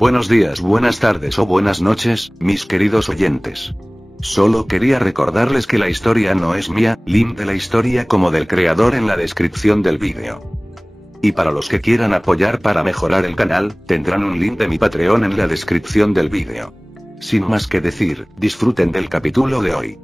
Buenos días, buenas tardes o buenas noches, mis queridos oyentes. Solo quería recordarles que la historia no es mía, link de la historia como del creador en la descripción del vídeo. Y para los que quieran apoyar para mejorar el canal, tendrán un link de mi Patreon en la descripción del vídeo. Sin más que decir, disfruten del capítulo de hoy.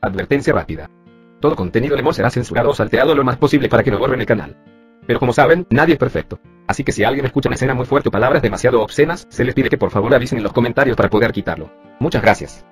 Advertencia rápida. Todo contenido de Mo será censurado o salteado lo más posible para que no borren el canal. Pero como saben, nadie es perfecto. Así que si alguien escucha una escena muy fuerte o palabras demasiado obscenas, se les pide que por favor avisen en los comentarios para poder quitarlo. Muchas gracias.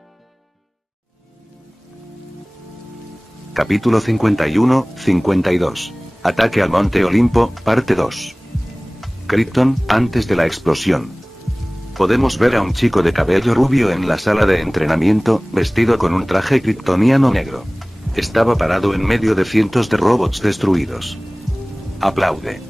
Capítulo 51-52. Ataque al Monte Olimpo, parte 2. Krypton, antes de la explosión. Podemos ver a un chico de cabello rubio en la sala de entrenamiento, vestido con un traje kryptoniano negro. Estaba parado en medio de cientos de robots destruidos. Aplaude.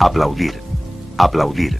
Aplaudir. Aplaudir.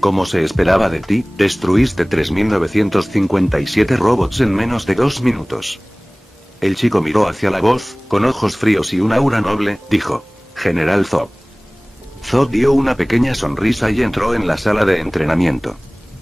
Como se esperaba de ti, destruiste 3.957 robots en menos de dos minutos. El chico miró hacia la voz, con ojos fríos y un aura noble, dijo. General Zod. Zod dio una pequeña sonrisa y entró en la sala de entrenamiento.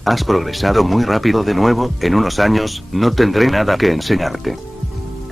Has progresado muy rápido de nuevo, en unos años, no tendré nada que enseñarte.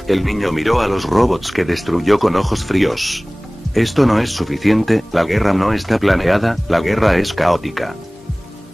El niño miró a los robots que destruyó con ojos fríos. Esto no es suficiente, la guerra no está planeada, la guerra es caótica.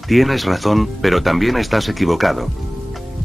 Tienes razón, pero también estás equivocado.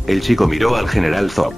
El chico miró al general Zod.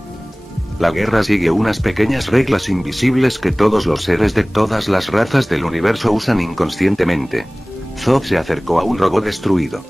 La guerra sigue unas pequeñas reglas invisibles que todos los seres de todas las razas del universo usan inconscientemente. Zod se acercó a un robot destruido.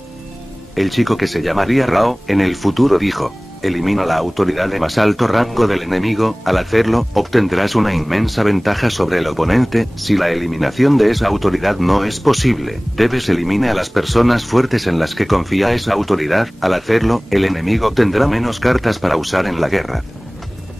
El chico que se llamaría Rao, en el futuro dijo, elimina la autoridad de más alto rango del enemigo, al hacerlo, obtendrás una inmensa ventaja sobre el oponente, si la eliminación de esa autoridad no es posible, debes eliminar a las personas fuertes en las que confía esa autoridad, al hacerlo, el enemigo tendrá menos cartas para usar en la guerra.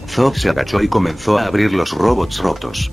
Zod se agachó y comenzó a abrir los robots rotos.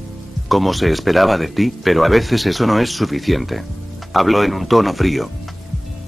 Como se esperaba de ti, pero a veces eso no es suficiente. Habló en un tono frío.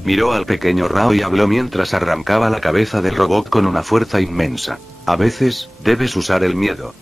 Miró al pequeño Rao y habló mientras arrancaba la cabeza del robot con una fuerza inmensa. A veces, debes usar el miedo.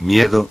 ¿Miedo?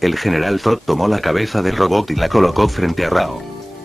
El general Zod tomó la cabeza del robot y la colocó frente a Rao.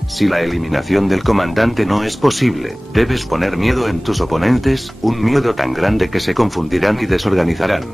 Si la eliminación del comandante no es posible, debes poner miedo en tus oponentes, un miedo tan grande que se confundirán y desorganizarán.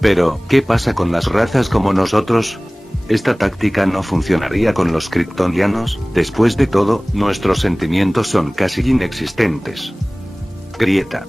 Pero, ¿qué pasa con las razas como nosotros? Esta táctica no funcionaría con los kryptonianos, después de todo, nuestros sentimientos son casi inexistentes. Grieta.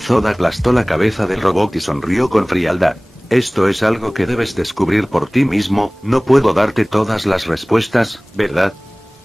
Zod aplastó la cabeza del robot y sonrió con frialdad. Esto es algo que debes descubrir por ti mismo, no puedo darte todas las respuestas, ¿verdad?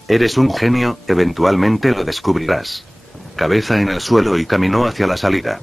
Eres un genio, eventualmente lo descubrirás. Cabeza en el suelo y caminó hacia la salida.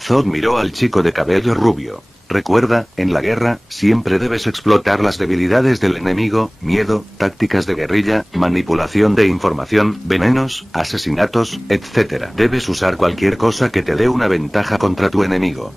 Zod miró al chico de cabello rubio. Recuerda, en la guerra, siempre debes explotar las debilidades del enemigo, miedo, tácticas de guerrilla, manipulación de información, venenos, asesinatos, etc. Debes usar cualquier cosa que te dé una ventaja contra tu enemigo.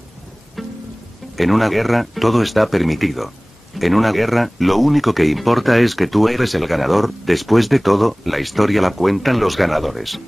En una guerra, todo está permitido. En una guerra, lo único que importa es que tú eres el ganador, después de todo, la historia la cuentan los ganadores.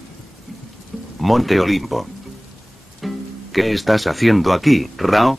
Monte Olimpo. ¿Qué estás haciendo aquí, Rao?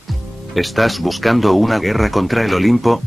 ¿Estás buscando una guerra contra el Olimpo?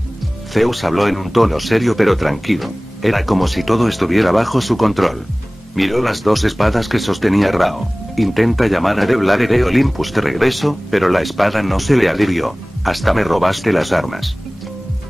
Zeus habló en un tono serio pero tranquilo. Era como si todo estuviera bajo su control. Miró las dos espadas que sostenía Rao. Intenta llamar a Deblar de Olympus de regreso, pero la espada no se le adhirió. Hasta me robaste las armas.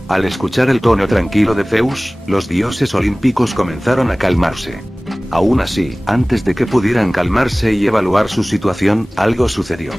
Al escuchar el tono tranquilo de Zeus, los dioses olímpicos comenzaron a calmarse. Aún así, antes de que pudieran calmarse y evaluar su situación, algo sucedió.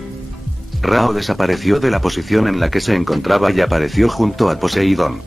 Rao desapareció de la posición en la que se encontraba y apareció junto a Poseidón.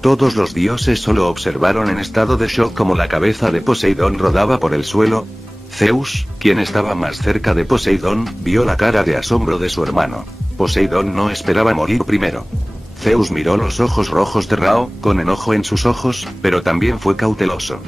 Todos los dioses solo observaron en estado de shock como la cabeza de Poseidón rodaba por el suelo. Zeus, quien estaba más cerca de Poseidón, vio la cara de asombro de su hermano. Poseidón no esperaba morir primero. Zeus miró los ojos rojos de Rao, con enojo en sus ojos, pero también fue cauteloso.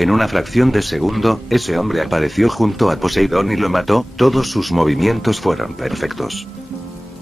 En una fracción de segundo, ese hombre apareció junto a Poseidón y lo mató, todos sus movimientos fueron perfectos.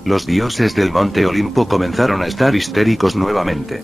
Los dioses del monte Olimpo comenzaron a estar histéricos nuevamente.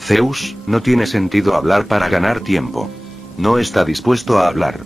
Zeus, no tiene sentido hablar para ganar tiempo. No está dispuesto a hablar.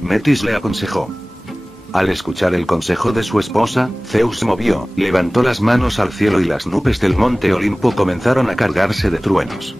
Metis le aconsejó. Al escuchar el consejo de su esposa, Zeus movió, levantó las manos al cielo y las nubes del monte Olimpo comenzaron a cargarse de truenos.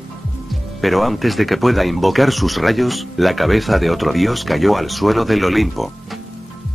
Pero antes de que pueda invocar sus rayos, la cabeza de otro dios cayó al suelo del Olimpo.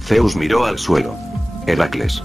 Zeus miró al suelo. Heracles.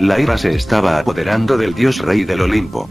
La ira se estaba apoderando del dios rey del Olimpo.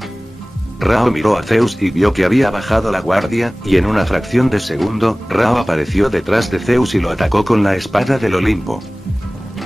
Rao miró a Zeus y vio que había bajado la guardia, y en una fracción de segundo, Rao apareció detrás de Zeus y lo atacó con la espada del Olimpo.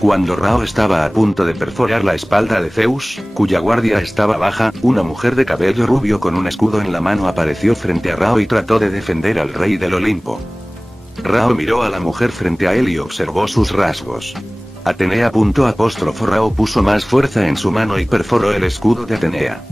Cuando Rao estaba a punto de perforar la espalda de Zeus, cuya guardia estaba baja, una mujer de cabello rubio con un escudo en la mano apareció frente a Rao y trató de defender al rey del Olimpo. Rao miró a la mujer frente a él y observó sus rasgos. Atenea. Apóstrofo Rao puso más fuerza en su mano y perforó el escudo de Atenea.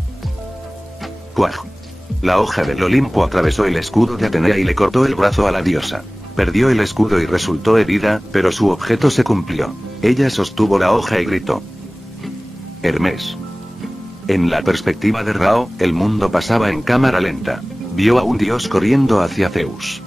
¡Cuaj! La hoja del Olimpo atravesó el escudo de Atenea y le cortó el brazo a la diosa. Perdió el escudo y resultó herida, pero su objeto se cumplió. Ella sostuvo la hoja y gritó. Hermes. En la perspectiva de Rao, el mundo pasaba en cámara lenta. Vio a un dios corriendo hacia Zeus.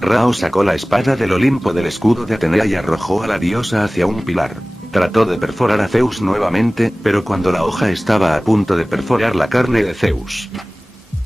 Rao sacó la espada del Olimpo del escudo de Atenea y arrojó a la diosa hacia un pilar. Trató de perforar a Zeus nuevamente, pero cuando la hoja estaba a punto de perforar la carne de Zeus.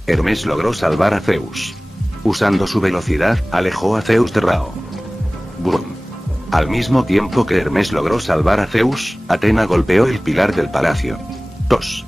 Hermes logró salvar a Zeus. Usando su velocidad, alejó a Zeus de Rao. Boom. Al mismo tiempo que Hermes logró salvar a Zeus, Atena golpeó el pilar del palacio. Tos.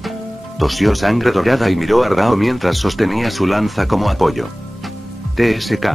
Tosió sangre dorada y miró a Rao mientras sostenía su lanza como apoyo. TSK.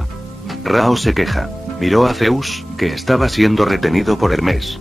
Rao se queja. Miró a Zeus, que estaba siendo retenido por Hermes.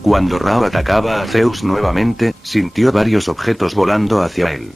Cuando Rao atacaba a Zeus nuevamente, sintió varios objetos volando hacia él.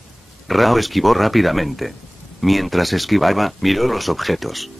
Rao esquivó rápidamente. Mientras esquivaba, miró los objetos.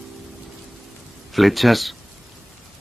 Flechas.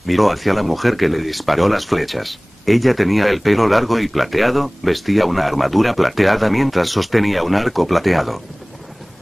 Miró hacia la mujer que le disparó las flechas. Ella tenía el pelo largo y plateado, vestía una armadura plateada mientras sostenía un arco plateado.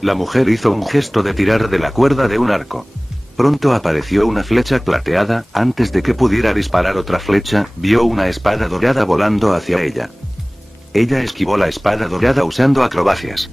La mujer hizo un gesto de tirar de la cuerda de un arco. Pronto apareció una flecha plateada, antes de que pudiera disparar otra flecha, vio una espada dorada volando hacia ella. Ella esquivó la espada dorada usando acrobacias.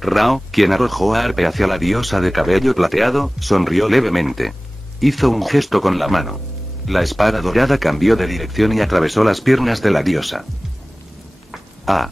Rao, quien arrojó a Arpe hacia la diosa de cabello plateado, sonrió levemente. Hizo un gesto con la mano. La espada dorada cambió de dirección y atravesó las piernas de la diosa. Ah.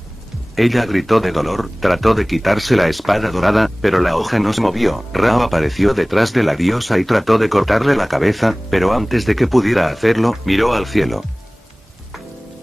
Ella gritó de dolor, trató de quitarse la espada dorada, pero la hoja no se movió. Rao apareció detrás de la diosa y trató de cortarle la cabeza, pero antes de que pudiera hacerlo, miró al cielo.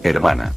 Hermana.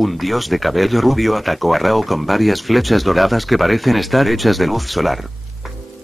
Un dios de cabello rubio atacó a Rao con varias flechas doradas que parecen estar hechas de luz solar.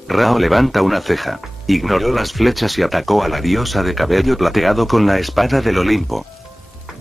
Rao levanta una ceja. Ignoró las flechas y atacó a la diosa de cabello plateado con la espada del Olimpo.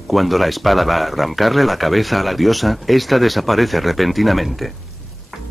Cuando la espada va a arrancarle la cabeza a la diosa, esta desaparece repentinamente.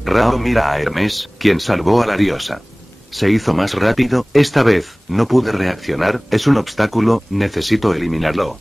Rao mira a Hermes, quien salvó a la diosa. Se hizo más rápido, esta vez, no pude reaccionar, es un obstáculo, necesito eliminarlo.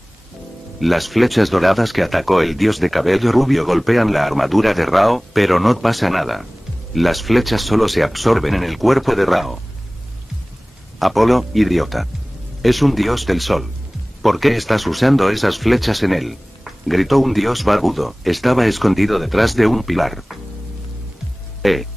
Las flechas doradas que atacó el dios de cabello rubio golpean la armadura de Rao, pero no pasa nada. Las flechas solo se absorben en el cuerpo de Rao. Apolo, idiota. Es un dios del sol. ¿Por qué estás usando esas flechas en él? Gritó un dios barbudo, estaba escondido detrás de un pilar. Eh.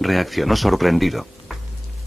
Reaccionó sorprendido.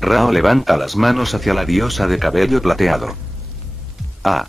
Rao levanta las manos hacia la diosa de cabello plateado. Ah.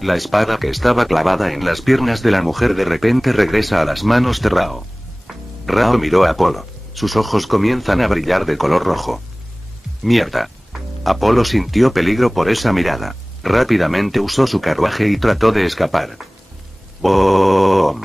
La espada que estaba clavada en las piernas de la mujer de repente regresa a las manos de Rao. Rao miró a Apolo. Sus ojos comienzan a brillar de color rojo. Mierda. Apolo sintió peligro por esa mirada. Rápidamente usó su carruaje y trató de escapar. ¡Boom!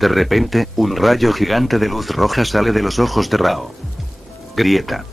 De repente, un rayo gigante de luz roja sale de los ojos de Rao. Grieta.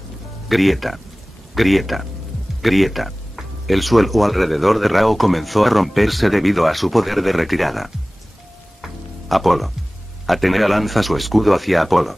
Grieta. Grieta. Grieta. El suelo alrededor de Rao comenzó a romperse debido a su poder de retirada. Apolo. Atenea lanza su escudo hacia Apolo.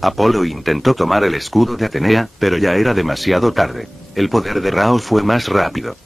Apolo intentó tomar el escudo de Atenea, pero ya era demasiado tarde. El poder de Rao fue más rápido.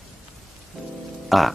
Ah.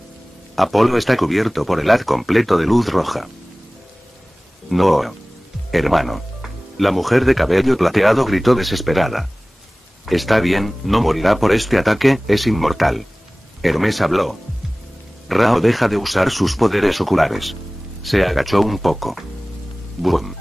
Apolo está cubierto por el haz completo de luz roja. No. Hermano. La mujer de cabello plateado gritó desesperada. Está bien, no morirá por este ataque, es inmortal. Hermes habló. Rao deja de usar sus poderes oculares. Se agachó un poco. Boom.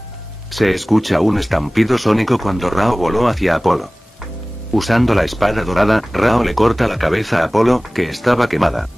Se escucha un estampido sónico cuando Rao voló hacia Apolo. Usando la espada dorada, Rao le corta la cabeza a Apolo, que estaba quemada.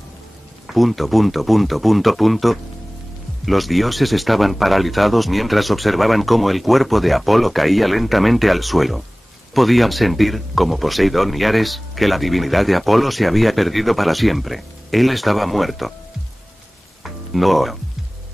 Punto punto punto punto punto. Los dioses estaban paralizados mientras observaban cómo el cuerpo de Apolo caía lentamente al suelo. Podían sentir, como Poseidón y Ares, que la divinidad de Apolo se había perdido para siempre. Él estaba muerto. No.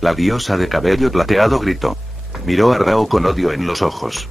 La diosa de cabello plateado gritó. Miró a Rao con odio en los ojos.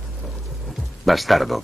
Bastardo.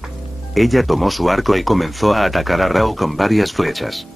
Ella tomó su arco y comenzó a atacar a Rao con varias flechas.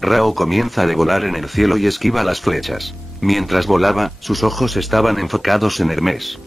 Rao comienza a volar en el cielo y esquiva las flechas. Mientras volaba, sus ojos estaban enfocados en Hermes.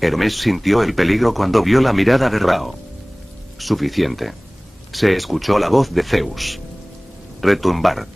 Hermes sintió el peligro cuando vio la mirada de Rao. Suficiente. Se escuchó la voz de Zeus. Retumbar.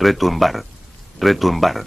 Retumbar. Retumbar.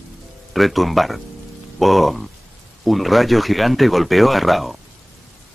Retumbar. ¡Boom! Un rayo gigante golpeó a Rao.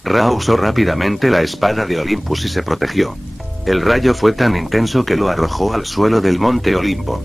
Ra usó rápidamente la espada de Olympus y se protegió. El rayo fue tan intenso que lo arrojó al suelo del monte Olimpo.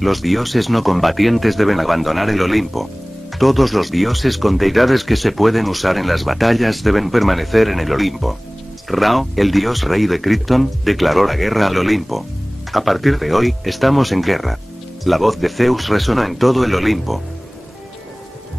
Los dioses no combatientes deben abandonar el Olimpo. Todos los dioses con deidades que se pueden usar en las batallas deben permanecer en el Olimpo. Rao, el dios rey de Krypton, declaró la guerra al Olimpo. A partir de hoy, estamos en guerra. La voz de Zeus resonó en todo el Olimpo.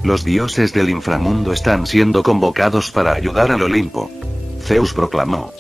Los dioses del inframundo están siendo convocados para ayudar al Olimpo. Zeus proclamó.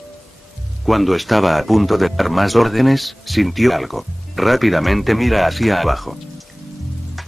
Cuando estaba a punto de dar más órdenes, sintió algo. Rápidamente mira hacia abajo.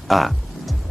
Ah.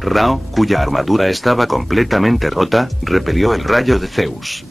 Rao, cuya armadura estaba completamente rota, repelió el rayo de Zeus.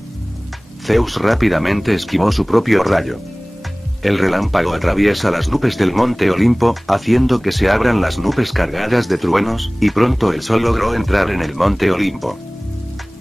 Zeus rápidamente esquivó su propio rayo. El relámpago atraviesa las nubes del monte Olimpo, haciendo que se abran las nubes cargadas de truenos, y pronto el sol logró entrar en el monte Olimpo.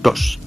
Tos.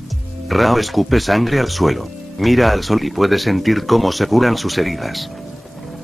Rao escupe sangre al suelo. Mira al sol y puede sentir cómo se curan sus heridas.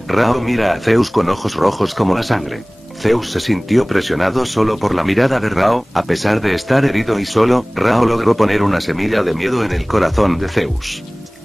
Rao mira a Zeus con ojos rojos como la sangre. Zeus se sintió presionado solo por la mirada de Rao, a pesar de estar herido y solo, Rao logró poner una semilla de miedo en el corazón de Zeus.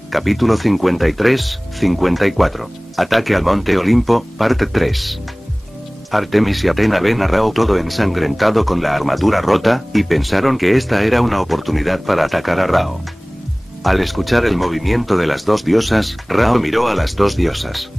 Capítulo 53, 54. Ataque al Monte Olimpo, parte 3. Artemis y Atena ven a Rao todo ensangrentado con la armadura rota, y pensaron que esta era una oportunidad para atacar a Rao. Al escuchar el movimiento de las dos diosas, Rao miró a las dos diosas.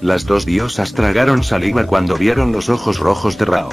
Las dos diosas tragaron saliva cuando vieron los ojos rojos de Rao.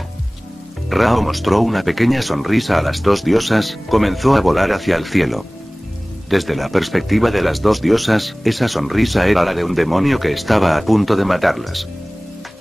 Rao mostró una pequeña sonrisa a las dos diosas, comenzó a volar hacia el cielo. Desde la perspectiva de las dos diosas, esa sonrisa era la de un demonio que estaba a punto de matarlas.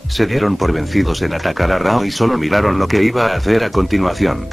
Se dieron por vencidos en atacar a Rao y solo miraron lo que iba a hacer a continuación.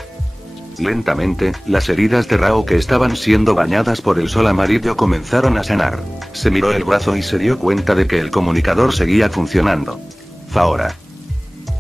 Lentamente, las heridas de Rao que estaban siendo bañadas por el sol amarillo comenzaron a sanar. Se miró el brazo y se dio cuenta de que el comunicador seguía funcionando. Faora.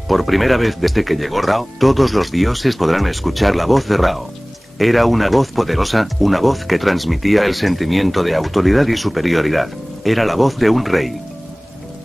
Por primera vez desde que llegó Rao, todos los dioses podrán escuchar la voz de Rao. Era una voz poderosa, una voz que transmitía el sentimiento de autoridad y superioridad. Era la voz de un rey.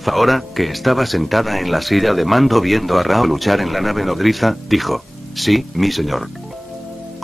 Faora, que estaba sentada en la silla de mando viendo a Rao luchar en la nave nodriza, dijo. Sí, mi señor.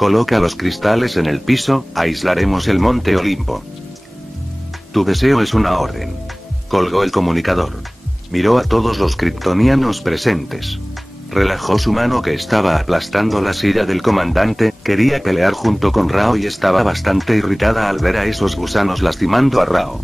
Coloca los cristales en el piso, aislaremos el monte Olimpo. Tu deseo es una orden. Colgó el comunicador. Miró a todos los kryptonianos presentes. Relajó su mano que estaba aplastando la silla del comandante, quería pelear junto con Rao y estaba bastante irritada al ver a esos gusanos lastimando a Rao.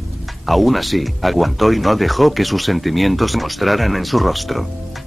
Aún así, aguantó y no dejó que sus sentimientos se mostraran en su rostro.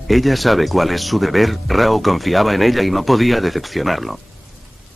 Ella sabe cuál es su deber, Rao confiaba en ella y no podía decepcionarlo.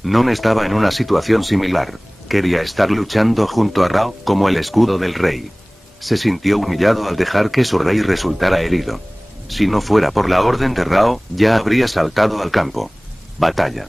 Non estaba en una situación similar. Quería estar luchando junto a Rao, como el escudo del rey. Se sintió humillado al dejar que su rey resultara herido. Si no fuera por la orden de Rao, ya habría saltado al campo. Batalla.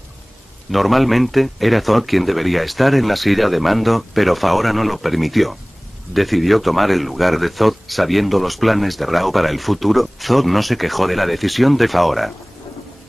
Normalmente, era Zod quien debería estar en la silla de mando, pero Faora no lo permitió. Decidió tomar el lugar de Zod, sabiendo los planes de Rao para el futuro, Zod no se quejó de la decisión de Faora.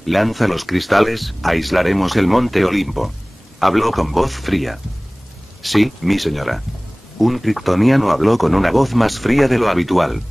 Lanza los cristales, aislaremos el monte Olimpo. Habló con voz fría. Sí, mi señora. Un kryptoniano habló con una voz más fría de lo habitual.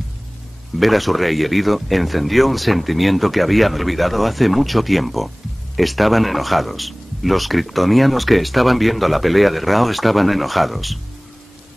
Ver a su rey herido, encendió un sentimiento que habían olvidado hace mucho tiempo. Estaban enojados. Los kryptonianos que estaban viendo la pelea de Rao estaban enojados.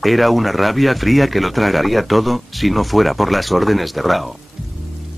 Era una rabia fría que lo tragaría todo, si no fuera por las órdenes de Rao.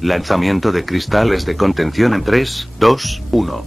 Lanzamiento de cristales de contención en 3, 2, 1.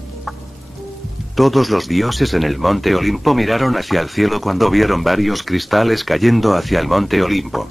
Todos los dioses en el monte Olimpo miraron hacia el cielo cuando vieron varios cristales cayendo hacia el monte Olimpo.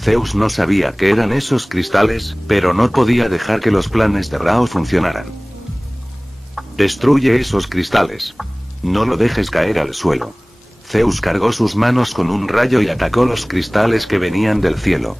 Zeus no sabía qué eran esos cristales, pero no podía dejar que los planes de Rao funcionaran. Destruye esos cristales. No lo dejes caer al suelo. Zeus cargó sus manos con un rayo y atacó los cristales que venían del cielo.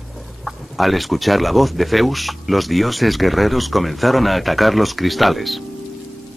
Al escuchar la voz de Zeus, los dioses guerreros comenzaron a atacar los cristales.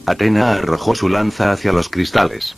Atena arrojó su lanza hacia los cristales.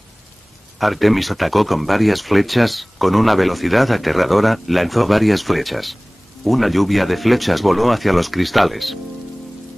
Artemis atacó con varias flechas, con una velocidad aterradora, lanzó varias flechas. Una lluvia de flechas voló hacia los cristales.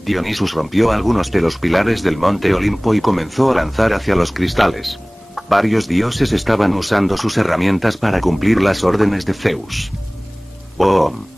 Dionisus rompió algunos de los pilares del monte Olimpo y comenzó a lanzar hacia los cristales. Varios dioses estaban usando sus herramientas para cumplir las órdenes de Zeus. ¡Boom!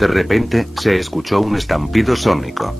De repente, se escuchó un estampido sónico.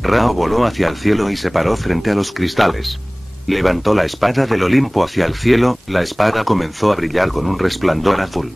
Rao voló hacia el cielo y se paró frente a los cristales. Levantó la espada del Olimpo hacia el cielo, la espada comenzó a brillar con un resplandor azul.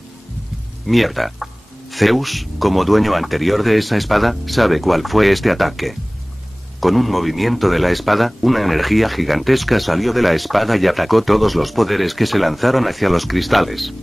Mierda. Zeus, como dueño anterior de esa espada, sabe cuál fue este ataque. Con un movimiento de la espada, una energía gigantesca salió de la espada y atacó todos los poderes que se lanzaron hacia los cristales.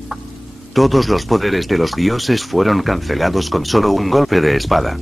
Todos los poderes de los dioses fueron cancelados con solo un golpe de espada.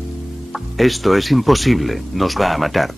Esto es imposible, nos va a matar.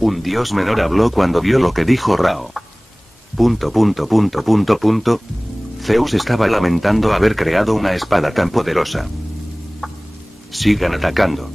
Un dios menor habló cuando vio lo que dijo Rao. Punto punto punto punto punto. Zeus estaba lamentando haber creado una espada tan poderosa. Sigan atacando.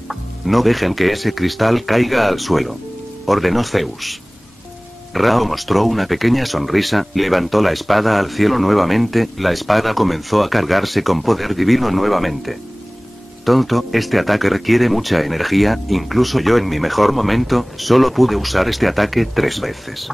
No dejen que ese cristal caiga al suelo. Ordenó Zeus. Rao mostró una pequeña sonrisa, levantó la espada al cielo nuevamente, la espada comenzó a cargarse con poder divino nuevamente. Tonto, este ataque requiere mucha energía, incluso yo en mi mejor momento, solo pude usar este ataque tres veces.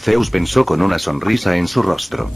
Zeus pensó con una sonrisa en su rostro.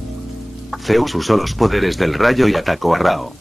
Zeus usó los poderes del rayo y atacó a Rao.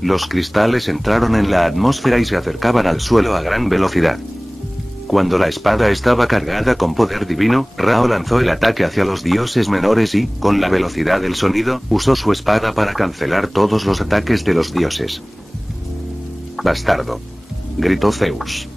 Los cristales entraron en la atmósfera y se acercaban al suelo a gran velocidad. Cuando la espada estaba cargada con poder divino, Rao lanzó el ataque hacia los dioses menores y, con la velocidad del sonido, usó su espada para cancelar todos los ataques de los dioses. Bastardo. Gritó Zeus.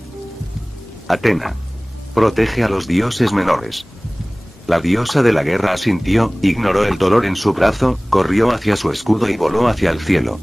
Atena. Protege a los dioses menores. La diosa de la guerra asintió, ignoró el dolor en su brazo, corrió hacia su escudo y voló hacia el cielo.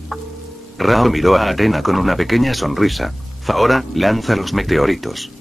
Rao miró a Atena con una pequeña sonrisa. Faora, lanza los meteoritos.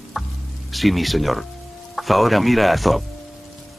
Sí, mi señor. Faora mira a Zod.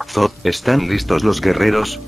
Zod, ¿están listos los guerreros?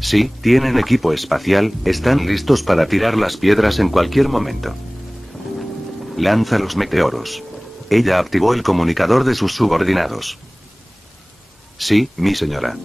Sí, tienen equipo espacial, están listos para tirar las piedras en cualquier momento. Lanza los meteoros. Ella activó el comunicador de sus subordinados. Sí, mi señora.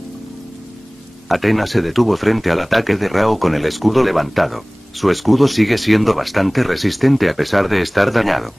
Atena se detuvo frente al ataque de Rao con el escudo levantado. Su escudo sigue siendo bastante resistente a pesar de estar dañado.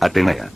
Atenea.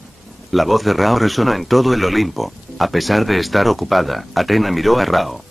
La voz de Rao resonó en todo el Olimpo. A pesar de estar ocupada, Atena miró a Rao.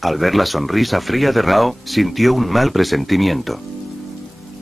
Al ver la sonrisa fría de Rao, sintió un mal presentimiento.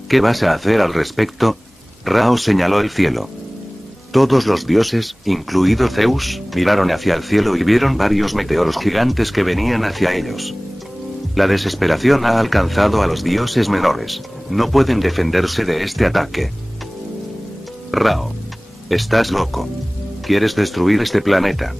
¿Qué vas a hacer al respecto? Rao señaló el cielo. Todos los dioses, incluido Zeus, miraron hacia el cielo y vieron varios meteoros gigantes que venían hacia ellos. La desesperación ha alcanzado a los dioses menores. No pueden defenderse de este ataque. Rao. Estás loco. ¿Quieres destruir este planeta?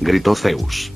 Gritó Zeus.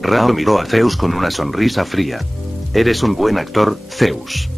Rao miró a Zeus con una sonrisa fría. Eres un buen actor, Zeus.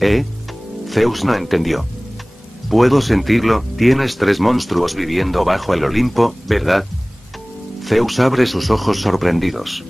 ¿Eh? Zeus no entendió. Puedo sentirlo, tienes tres monstruos viviendo bajo el Olimpo, ¿verdad? Zeus abre sus ojos sorprendidos.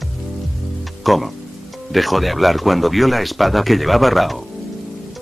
¿Cómo? Dejó de hablar cuando vio la espada que llevaba Rao.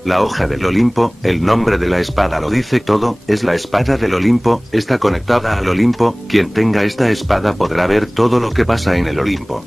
La hoja del Olimpo, el nombre de la espada lo dice todo, es la espada del Olimpo, está conectada al Olimpo, quien tenga esta espada podrá ver todo lo que pasa en el Olimpo.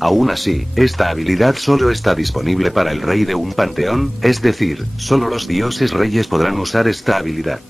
Aún así, esta habilidad solo está disponible para el rey de un panteón, es decir, solo los dioses reyes podrán usar esta habilidad.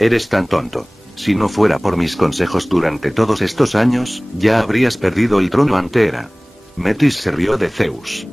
Eres tan tonto. Si no fuera por mis consejos durante todos estos años, ya habrías perdido el trono ante Hera. Metis se rió de Zeus.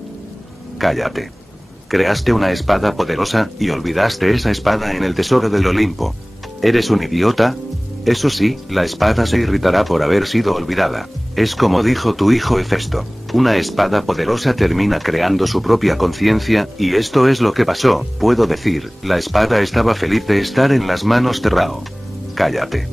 Cállate. Creaste una espada poderosa, y olvidaste esa espada en el tesoro del Olimpo. ¿Eres un idiota? Eso sí, la espada se irritará por haber sido olvidada. Es como dijo tu hijo Hefesto. Una espada poderosa termina creando su propia conciencia, y esto es lo que pasó, puedo decir, la espada estaba feliz de estar en las manos de Rao. Cállate.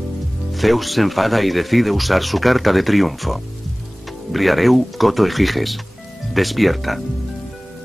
Zeus se enfada y decide usar su carta de triunfo. Briareu, Coto Egiges. Despierta.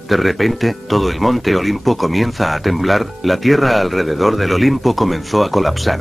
De repente, todo el monte Olimpo comienza a temblar, la tierra alrededor del Olimpo comenzó a colapsar.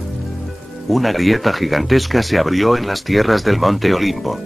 Una grieta gigantesca se abrió en las tierras del monte Olimpo.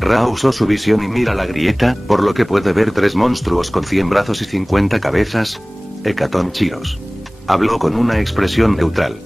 Ra usó su visión y mira la grieta, por lo que puede ver tres monstruos con 100 brazos y 50 cabezas. Hecatón Chiros. Habló con una expresión neutral.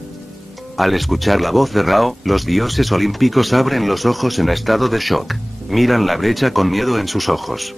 Al escuchar la voz de Rao, los dioses olímpicos abren los ojos en estado de shock. Miran la brecha con miedo en sus ojos.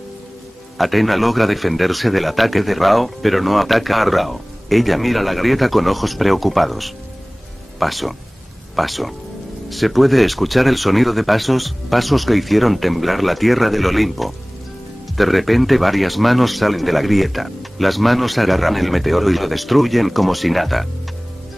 Atena logra defenderse del ataque de Rao, pero no ataca a Rao. Ella mira la grieta con ojos preocupados. Paso. Paso. Se puede escuchar el sonido de pasos, pasos que hicieron temblar la tierra del Olimpo. De repente varias manos salen de la grieta. Las manos agarran el meteoro y lo destruyen como si nada.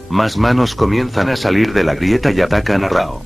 Más manos comienzan a salir de la grieta y atacan a Rao.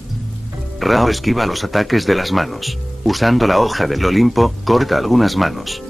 Rao esquiva los ataques de las manos. Usando la hoja del Olimpo, corta algunas manos.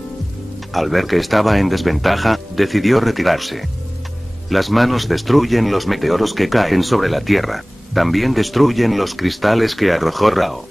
Al ver que estaba en desventaja, decidió retirarse. Las manos destruyen los meteoros que caen sobre la Tierra. También destruyen los cristales que arrojó Rao.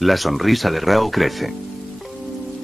La sonrisa de Rao crece.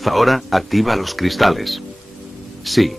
Faora, activa los cristales. Sí.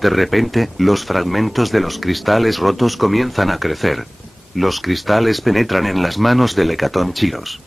De repente, los fragmentos de los cristales rotos comienzan a crecer. Los cristales penetran en las manos del Hecatón Chiros.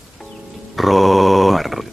Roar.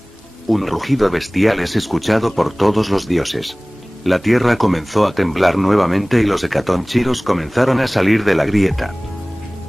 Un rugido bestial es escuchado por todos los dioses. La tierra comenzó a temblar nuevamente y los Hecatón Chiros comenzaron a salir de la grieta.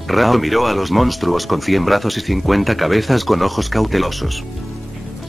Rao miró a los monstruos con 100 brazos y 50 cabezas con ojos cautelosos.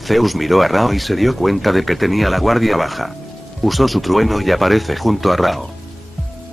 Zeus miró a Rao y se dio cuenta de que tenía la guardia baja. Usó su trueno y aparece junto a Rao.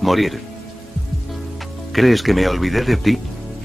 Morir. ¿Crees que me olvidé de ti?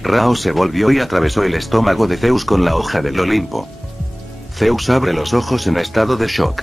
Rao se volvió y atravesó el estómago de Zeus con la hoja del Olimpo. Zeus abre los ojos en estado de shock.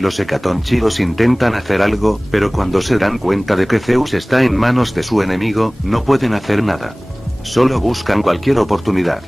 Los hecatonchiros intentan hacer algo, pero cuando se dan cuenta de que Zeus está en manos de su enemigo, no pueden hacer nada. Solo buscan cualquier oportunidad.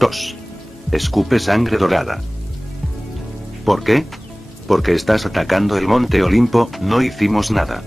Tos. Escupe sangre dorada. ¿Por qué? Porque estás atacando el monte Olimpo, no hicimos nada.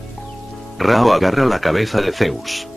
Rao agarra la cabeza de Zeus.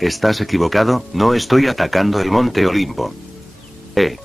Estás equivocado, no estoy atacando el monte Olimpo. Eh.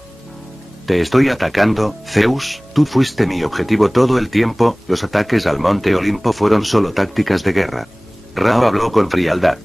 Te estoy atacando, Zeus, tú fuiste mi objetivo todo el tiempo, los ataques al monte Olimpo fueron solo tácticas de guerra. Rao habló con frialdad.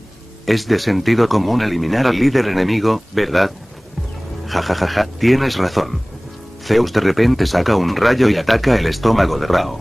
Es de sentido común eliminar al líder enemigo, ¿verdad? Jajajaja, tienes razón. Zeus de repente saca un rayo y ataca el estómago de Rao.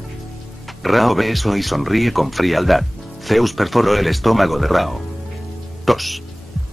Rao ve eso y sonríe con frialdad. Zeus perforó el estómago de Rao.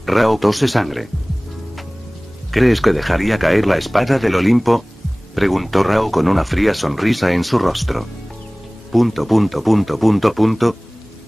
Rao tose sangre. ¿Crees que dejaría caer la espada del Olimpo? Preguntó Rao con una fría sonrisa en su rostro. Punto punto punto punto punto.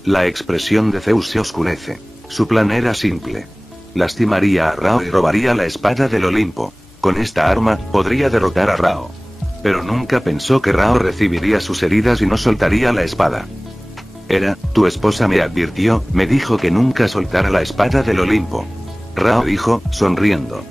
La expresión de Zeus se oscurece. Su plan era simple. Lastimaría a Rao y robaría la espada del Olimpo. Con esta arma, podría derrotar a Rao. Pero nunca pensó que Rao recibiría sus heridas y no soltaría la espada. Era, tu esposa me advirtió, me dijo que nunca soltara la espada del Olimpo. Rao dijo, sonriendo.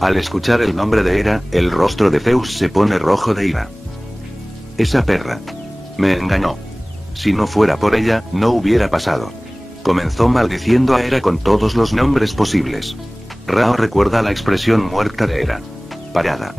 Al escuchar el nombre de Hera, el rostro de Zeus se pone rojo de ira. Esa perra. Me engañó. Si no fuera por ella, no hubiera pasado. Comenzó maldiciendo a Hera con todos los nombres posibles. Rao recuerda la expresión muerta de Hera. Parada.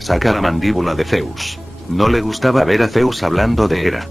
Saca la mandíbula de Zeus. No le gustaba ver a Zeus hablando de Hera.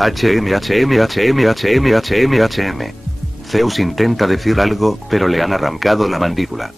HM HM HM HM HM HM. Zeus intenta decir algo, pero le han arrancado la mandíbula.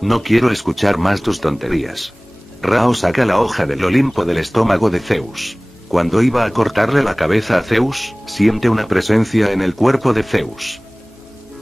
No quiero escuchar más tus tonterías. Rao saca la hoja del Olimpo del estómago de Zeus. Cuando iba a cortarle la cabeza a Zeus, siente una presencia en el cuerpo de Zeus.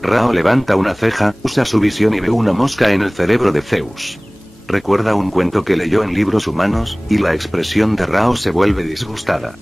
Rao levanta una ceja, usa su visión y ve una mosca en el cerebro de Zeus. Recuerda un cuento que leyó en libros humanos, y la expresión de Rao se vuelve disgustada.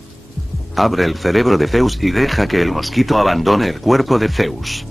Abre el cerebro de Zeus y deja que el mosquito abandone el cuerpo de Zeus.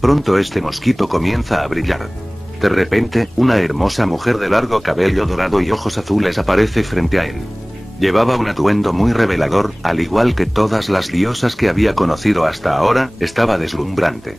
Pronto este mosquito comienza a brillar. De repente, una hermosa mujer de largo cabello dorado y ojos azules aparece frente a él. Llevaba un atuendo muy revelador, al igual que todas las diosas que había conocido hasta ahora, estaba deslumbrante.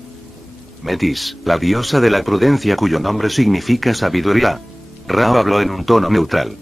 Metis, la diosa de la prudencia cuyo nombre significa sabiduría. Rao habló en un tono neutral.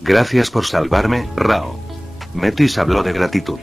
Gracias por salvarme, Rao. Metis habló de gratitud.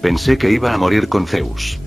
Pensé que iba a morir con Zeus.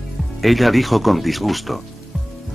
Ella dijo con disgusto.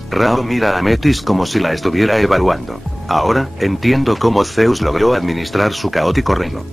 Rao mira a Metis como si la estuviera evaluando. Ahora, entiendo cómo Zeus logró administrar su caótico reino.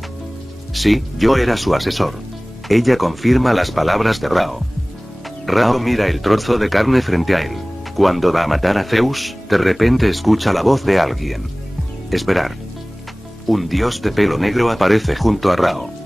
Sí, yo era su asesor. Ella confirma las palabras de Rao. Rao mira el trozo de carne frente a él. Cuando va a matar a Zeus, de repente escucha la voz de alguien. Esperar. Un dios de pelo negro aparece junto a Rao.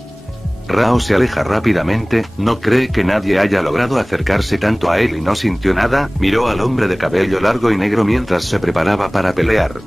Rao se aleja rápidamente, no cree que nadie haya logrado acercarse tanto a él y no sintió nada, miró al hombre de cabello largo y negro mientras se preparaba para pelear.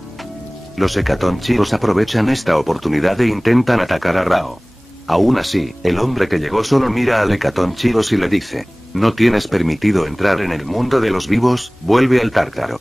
Los hecatonchigos aprovechan esta oportunidad e intentan atacar a Rao. Aún así, el hombre que llegó solo mira al hecatonchigos y le dice, no tienes permitido entrar en el mundo de los vivos, vuelve al tártaro.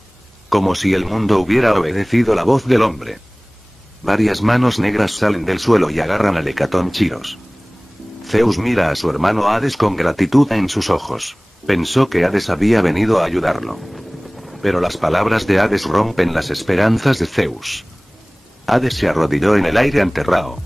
Como si el mundo hubiera obedecido la voz del hombre. Varias manos negras salen del suelo y agarran al hecatonchigos. Zeus mira a su hermano Hades con gratitud en sus ojos. Pensó que Hades había venido a ayudarlo. Pero las palabras de Hades rompen las esperanzas de Zeus. Hades se arrodilló en el aire ante Rao.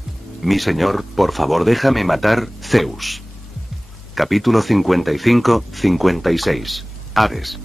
Mi señor, por favor déjame matar, Zeus. Capítulo 55-56. Hades.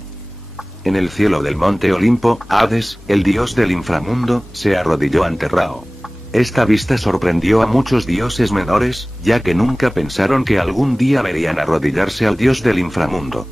En el cielo del monte Olimpo, Hades, el dios del inframundo, se arrodilló ante Rao. Esta vista sorprendió a muchos dioses menores, ya que nunca pensaron que algún día verían arrodillarse al dios del inframundo.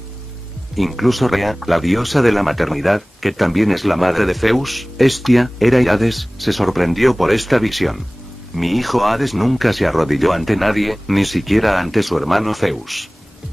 Incluso Rea, la diosa de la maternidad, que también es la madre de Zeus, Estia, Hera y Hades, se sorprendió por esta visión. Mi hijo Hades nunca se arrodilló ante nadie, ni siquiera ante su hermano Zeus.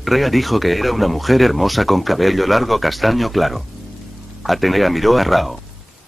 Rea dijo que era una mujer hermosa con cabello largo castaño claro. Atenea miró a Rao.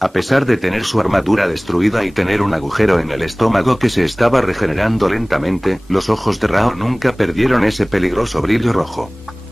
A pesar de tener su armadura destruida y tener un agujero en el estómago que se estaba regenerando lentamente, los ojos de Rao nunca perdieron ese peligroso brillo rojo.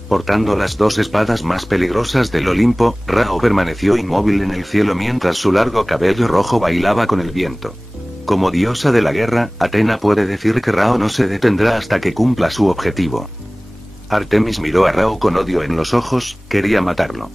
Portando las dos espadas más peligrosas del Olimpo, Rao permaneció inmóvil en el cielo mientras su largo cabello rojo bailaba con el viento. Como diosa de la guerra, Atena puede decir que Rao no se detendrá hasta que cumpla su objetivo. Artemis miró a Rao con odio en los ojos, quería matarlo.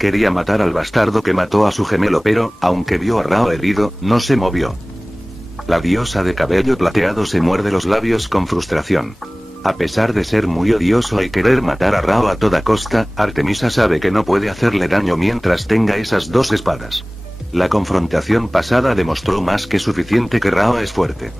Quería matar al bastardo que mató a su gemelo, pero, aunque vio a Rao herido, no se movió. La diosa de cabello plateado se muerde los labios con frustración. A pesar de ser muy odioso y querer matar a Rao a toda costa, Artemisa sabe que no puede hacerle daño mientras tenga esas dos espadas. La confrontación pasada demostró más que suficiente que Rao es fuerte.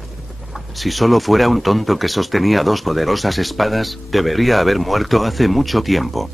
Si solo fuera un tonto que sostenía dos poderosas espadas, debería haber muerto hace mucho tiempo.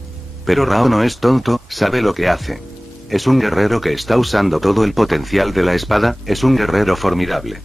Pero Rao no es tonto, sabe lo que hace. Es un guerrero que está usando todo el potencial de la espada, es un guerrero formidable.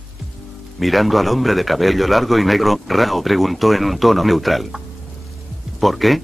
Mirando al hombre de cabello largo y negro, Rao preguntó en un tono neutral. ¿Por qué?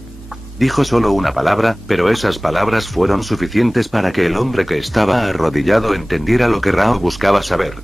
Dijo solo una palabra, pero esas palabras fueron suficientes para que el hombre que estaba arrodillado entendiera lo que Rao buscaba saber.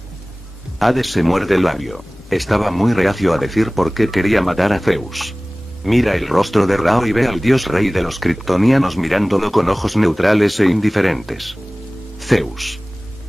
Hades se muerde el labio. Estaba muy reacio a decir por qué quería matar a Zeus. Mira el rostro de Rao y ve al dios rey de los kryptonianos mirándolo con ojos neutrales e indiferentes. Zeus.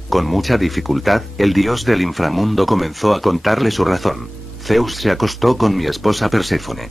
Con mucha dificultad, el dios del inframundo comenzó a contarle su razón. Zeus se acostó con mi esposa Perséfone.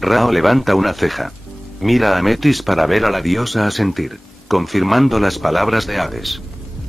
Rao levanta una ceja. Mira a Metis para ver a la diosa asentir, confirmando las palabras de Hades.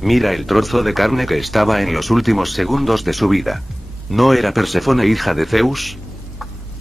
Mira el trozo de carne que estaba en los últimos segundos de su vida. ¿No era Perséfone hija de Zeus?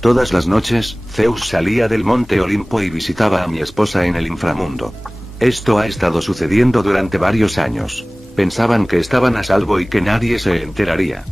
Todas las noches, Zeus salía del monte Olimpo y visitaba a mi esposa en el inframundo. Esto ha estado sucediendo durante varios años. Pensaban que estaban a salvo y que nadie se enteraría.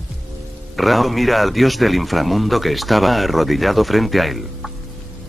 Rao mira al dios del inframundo que estaba arrodillado frente a él.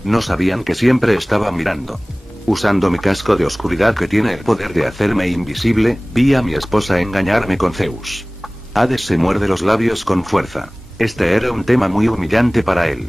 No sabían que siempre estaba mirando. Usando mi casco de oscuridad que tiene el poder de hacerme invisible, vi a mi esposa engañarme con Zeus. Hades se muerde los labios con fuerza. Este era un tema muy humillante para él.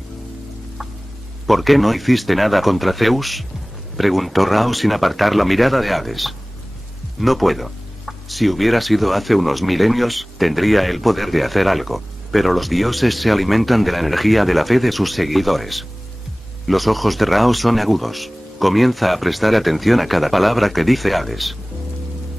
¿Por qué no hiciste nada contra Zeus? Preguntó Rao sin apartar la mirada de Hades. No puedo. Si hubiera sido hace unos milenios, tendría el poder de hacer algo. Pero los dioses se alimentan de la energía de la fe de sus seguidores. Los ojos de Rao son agudos. Comienza a prestar atención a cada palabra que dice Hades.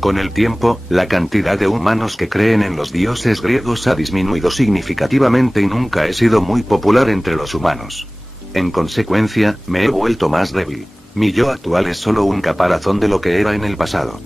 Con el tiempo, la cantidad de humanos que creen en los dioses griegos ha disminuido significativamente y nunca he sido muy popular entre los humanos. En consecuencia, me he vuelto más débil. Mi yo actual es solo un caparazón de lo que era en el pasado.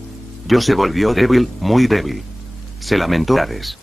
Yo se volvió débil, muy débil. Se lamentó Hades.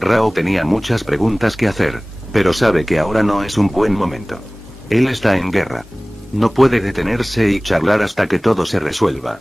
Rao tenía muchas preguntas que hacer, pero sabe que ahora no es un buen momento. Él está en guerra. No puede detenerse y charlar hasta que todo se resuelva.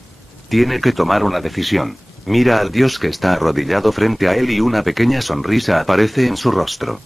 Tiene que tomar una decisión. Mira al dios que está arrodillado frente a él y una pequeña sonrisa aparece en su rostro.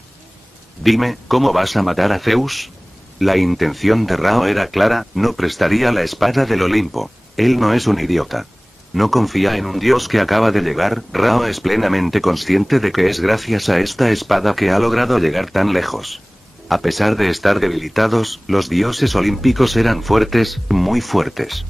Dime, ¿cómo vas a matar a Zeus? La intención de Rao era clara, no prestaría la espada del Olimpo. Él no es un idiota. no confía en un dios que acaba de llegar, Rao es plenamente consciente de que es gracias a esta espada que ha logrado llegar tan lejos. A pesar de estar debilitados, los dioses olímpicos eran fuertes, muy fuertes.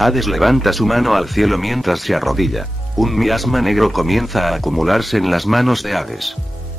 Hades levanta su mano al cielo mientras se arrodilla. Un miasma negro comienza a acumularse en las manos de Hades.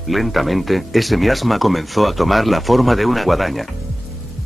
Lentamente, ese miasma comenzó a tomar la forma de una guadaña.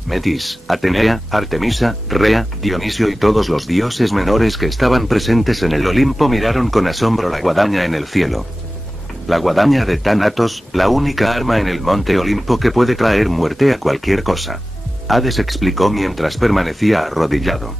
Metis, Atenea, Artemisa, Rea, Dionisio y todos los dioses menores que estaban presentes en el Olimpo miraron con asombro la guadaña en el cielo. La guadaña de Thanatos, la única arma en el monte Olimpo que puede traer muerte a cualquier cosa. Hades explicó mientras permanecía arrodillado.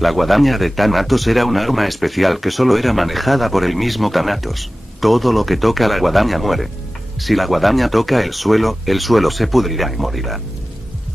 La guadaña de Thanatos era un arma especial que solo era manejada por el mismo Thanatos. Todo lo que toca la guadaña muere. Si la guadaña toca el suelo, el suelo se pudrirá y morirá.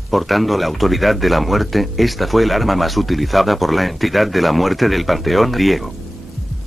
Portando la autoridad de la muerte, esta fue el arma más utilizada por la entidad de la muerte del panteón griego.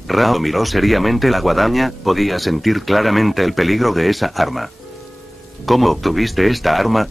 Rao miró seriamente la guadaña, podía sentir claramente el peligro de esa arma. ¿Cómo obtuviste esta arma?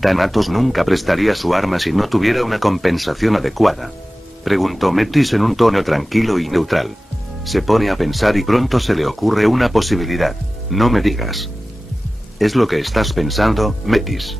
Thanatos nunca prestaría su arma si no tuviera una compensación adecuada. Preguntó Metis en un tono tranquilo y neutral. Se pone a pensar y pronto se le ocurre una posibilidad. No me digas. ¿Es lo que estás pensando, Metis?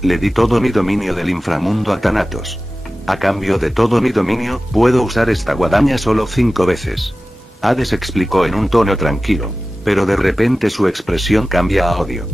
Le di todo mi dominio del inframundo a Thanatos. A cambio de todo mi dominio, puedo usar esta guadaña solo cinco veces. Hades explicó en un tono tranquilo. Pero de repente su expresión cambia a odio.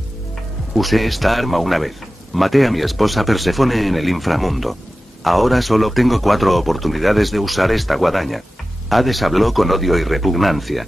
Usé esta arma una vez. Maté a mi esposa Perséfone en el inframundo. Ahora solo tengo cuatro oportunidades de usar esta guadaña. Hades habló con odio y repugnancia.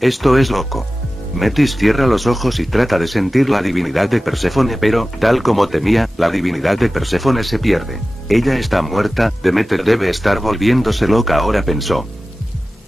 Esto es loco. Metis cierra los ojos y trata de sentir la divinidad de Perséfone, pero, tal como temía, la divinidad de Perséfone se pierde. Ella está muerta, Demeter debe estar volviéndose loca ahora pensó.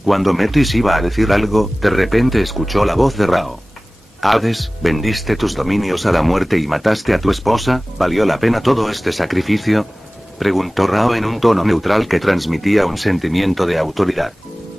Cuando Metis iba a decir algo, de repente escuchó la voz de Rao. Hades, vendiste tus dominios a la muerte y mataste a tu esposa, ¿valió la pena todo este sacrificio? Preguntó Rao en un tono neutral que transmitía un sentimiento de autoridad.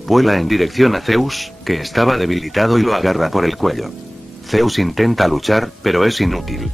Vuela en dirección a Zeus, que estaba debilitado y lo agarra por el cuello. Zeus intenta luchar, pero es inútil.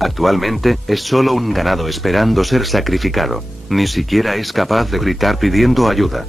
Actualmente, es solo un ganado esperando ser sacrificado. Ni siquiera es capaz de gritar pidiendo ayuda.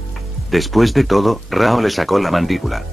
Después de todo, Rao le sacó la mandíbula.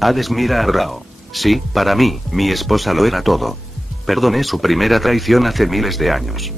Hades mira a Rao. Sí, para mí, mi esposa lo era todo. Perdoné su primera traición hace miles de años.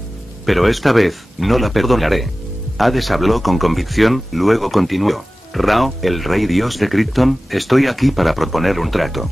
Pero esta vez, no la perdonaré. Hades habló con convicción, luego continuó. Rao, el rey dios de Krypton, estoy aquí para proponer un trato.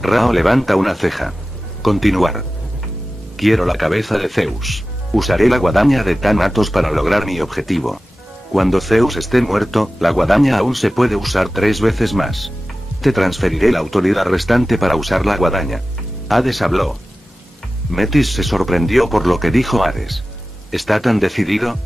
Rao levanta una ceja. Continuar. Quiero la cabeza de Zeus. Usaré la guadaña de Thanatos para lograr mi objetivo. Cuando Zeus esté muerto, la guadaña aún se puede usar tres veces más. Te transferiré la autoridad restante para usar la guadaña. Hades habló. Metis se sorprendió por lo que dijo Hades. ¿Está tan decidido?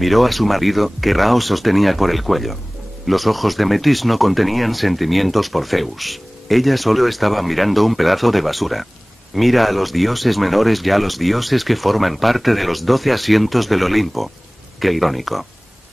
Miró a su marido, que Rao sostenía por el cuello. Los ojos de Metis no contenían sentimientos por Zeus. Ella solo estaba mirando un pedazo de basura. Mira a los dioses menores y a los dioses que forman parte de los doce asientos del Olimpo. Qué irónico.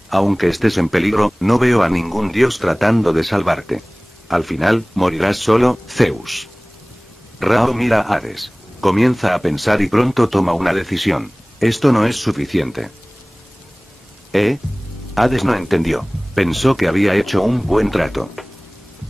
Aunque estés en peligro, no veo a ningún dios tratando de salvarte. Al final, morirás solo, Zeus. Rao mira a Hades. Comienza a pensar y pronto toma una decisión. Esto no es suficiente. ¿Eh? Hades no entendió. Pensó que había hecho un buen trato.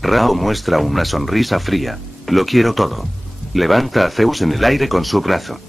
Rao muestra una sonrisa fría. Lo quiero todo. Levanta a Zeus en el aire con su brazo.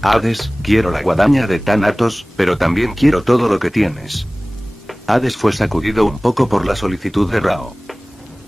Hades, quiero la guadaña de Thanatos, pero también quiero todo lo que tienes. Hades fue sacudido un poco por la solicitud de Rao.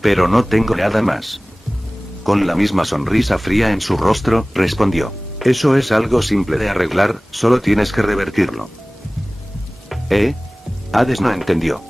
Pero no tengo nada más. Con la misma sonrisa fría en su rostro, respondió. Eso es algo simple de arreglar, solo tienes que revertirlo. ¿Eh? Hades no entendió.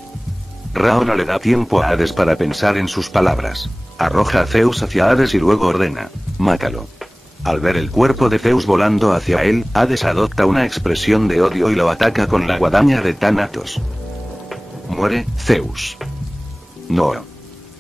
Rao no le da tiempo a Hades para pensar en sus palabras. Arroja a Zeus hacia Hades y luego ordena, mátalo. Al ver el cuerpo de Zeus volando hacia él, Hades adopta una expresión de odio y lo ataca con la guadaña de Thanatos. Muere, Zeus. No.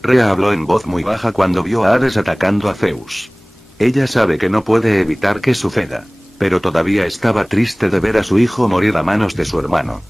Rea habló en voz muy baja cuando vio a Hades atacando a Zeus. Ella sabe que no puede evitar que suceda. Pero todavía estaba triste de ver a su hijo morir a manos de su hermano.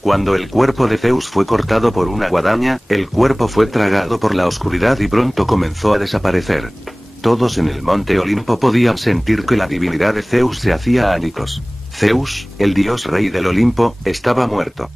Cuando el cuerpo de Zeus fue cortado por una guadaña, el cuerpo fue tragado por la oscuridad y pronto comenzó a desaparecer. Todos en el monte Olimpo podían sentir que la divinidad de Zeus se hacía ánicos. Zeus, el dios rey del Olimpo, estaba muerto.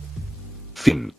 Fin.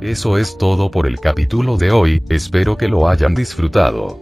Eso es todo por el capítulo de hoy, espero que lo hayan disfrutado.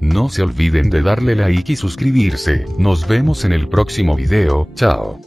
No se olviden de darle like y suscribirse, nos vemos en el próximo video, chao.